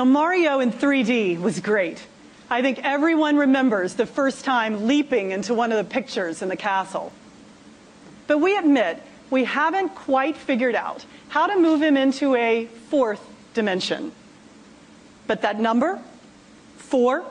Now, Mario in 3D was great. I think everyone remembers the first time leaping into one of the pictures in the castle. But we admit we haven't quite figured out how to move him into a fourth dimension. But that number, four,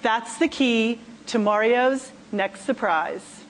that's the key to Mario's next surprise.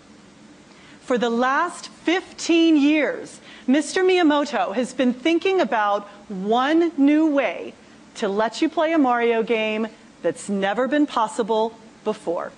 For the last 15 years, Mr. Miyamoto has been thinking about one new way to let you play a Mario game that's never been possible before.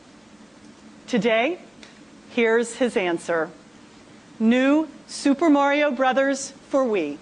Today, here's his answer. New Super Mario Brothers for Wii.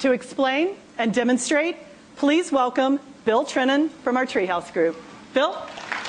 To explain and demonstrate, please welcome Bill Trinen from our Treehouse Group. Bill?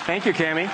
Thank you, Cammie.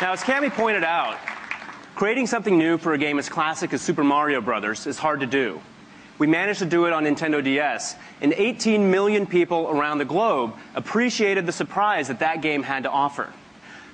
Now, as Cammie pointed out, creating something new for a game as classic as Super Mario Brothers is hard to do. We managed to do it on Nintendo DS, and 18 million people around the globe appreciated the surprise that that game had to offer.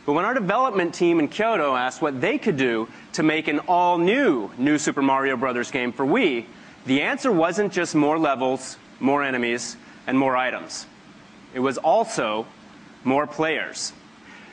But when our development team in Kyoto asked what they could do to make an all-new New Super Mario Bros. game for Wii, the answer wasn't just more levels, more enemies, and more items. It was also more players.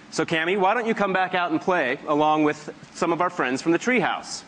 So, Cammie, why don't you come back out and play along with some of our friends from the Treehouse?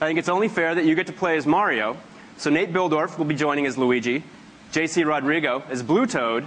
I think it's only fair that you get to play as Mario. So, Nate Bihldorff will be joining as Luigi, JC Rodrigo as Blue Toad,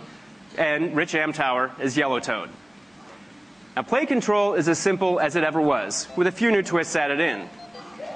and Rich Amtower as Yellow Toad. Now, play control is as simple as it ever was, with a few new twists added in.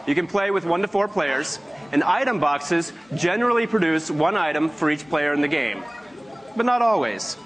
You can play with one to four players, and item boxes generally produce one item for each player in the game, but not always.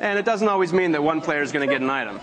And it doesn't always mean that one player is going to get an item.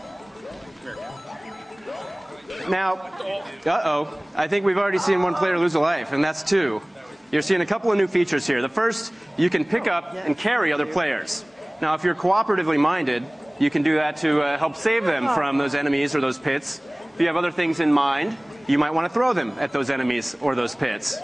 Now, uh-oh, I think we've already seen one player lose a life, and that's two. You're seeing a couple of new features here. The first, you can pick up and carry other players. Now, if you're cooperatively minded, you can do that to uh, help save them from those enemies or those pits. If you have other things in mind, you might want to throw them at those enemies or those pits.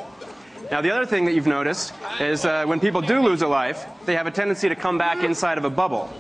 Now, the other thing that you've noticed is uh, when people do lose a life, they have a tendency to come back inside of a bubble.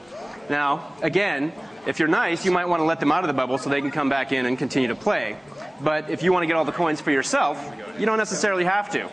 Now, again, if you're nice, you might want to let them out of the bubble so they can come back in and continue to play. But if you want to get all the coins for yourself, you don't necessarily have to.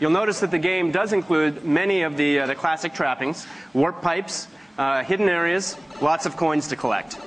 You'll notice that the game does include many of the, uh, the classic trappings, warp pipes, uh, hidden areas, lots of coins to collect.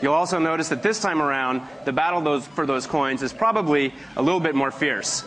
You'll also notice that this time around, the battle those, for those coins is probably a little bit more fierce.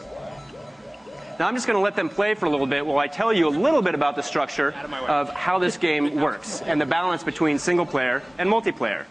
Now I'm just going to let them play for a little bit while I tell you a little bit about the structure of how this game works and the balance between single player and multiplayer.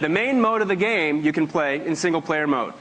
The main mode of the game you can play in single player mode.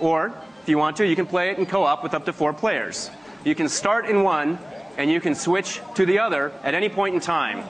Or, if you want to, you can play it in co-op with up to four players. You can start in one and you can switch to the other at any point in time.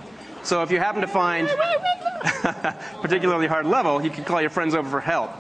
So if you happen to find a particularly hard level, you can call your friends over for help.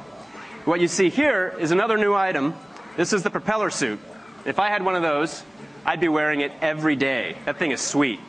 What you see here is another new item. This is the propeller suit. If I had one of those, I'd be wearing it every day. That thing is sweet.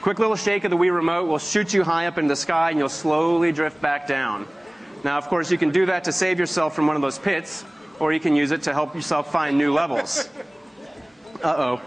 Quick little shake of the Wii remote will shoot you high up in the sky and you'll slowly drift back down. Now, of course, you can do that to save yourself from one of those pits, or you can use it to help yourself find new levels. Uh-oh.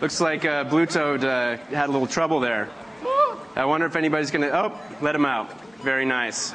Looks like uh, Blue Toad uh, had a little trouble there. I wonder if anybody's going to... Oh, let him out. Very nice.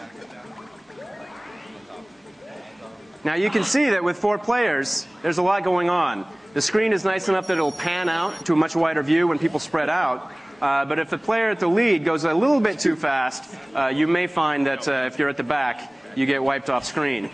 Now you can see that with four players, there's a lot going on. The screen is nice enough that it'll pan out to a much wider view when people spread out. Uh, but if the player at the lead goes a little bit too fast, uh, you may find that uh, if you're at the back, you get wiped off screen.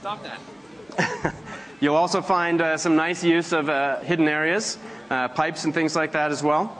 Stop that. You'll also find uh, some nice use of uh, hidden areas, uh, pipes and things like that as well.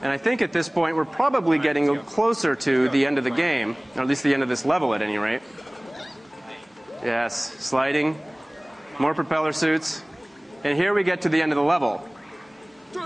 And I think at this point we're probably getting closer to the end of the game, or at least the end of this level at any rate. Yes, sliding, more propeller suits. And here we get to the end of the level.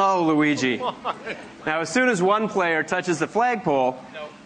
Oh, Luigi. Now, as soon as one player touches the flagpole,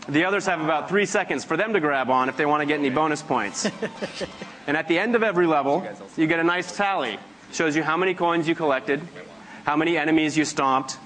the others have about three seconds for them to grab on if they want to get any bonus points. and at the end of every level, you get a nice tally. Shows you how many coins you collected, how many enemies you stomped,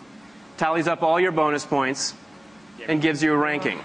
tallies up all your bonus points, and gives you a ranking.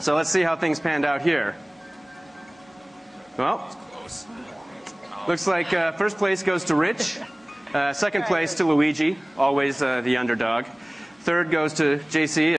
So let's see how things panned out here. Well, Looks like uh, first place goes to Rich. Uh, second place to Luigi, always uh, the underdog. Third goes to JC.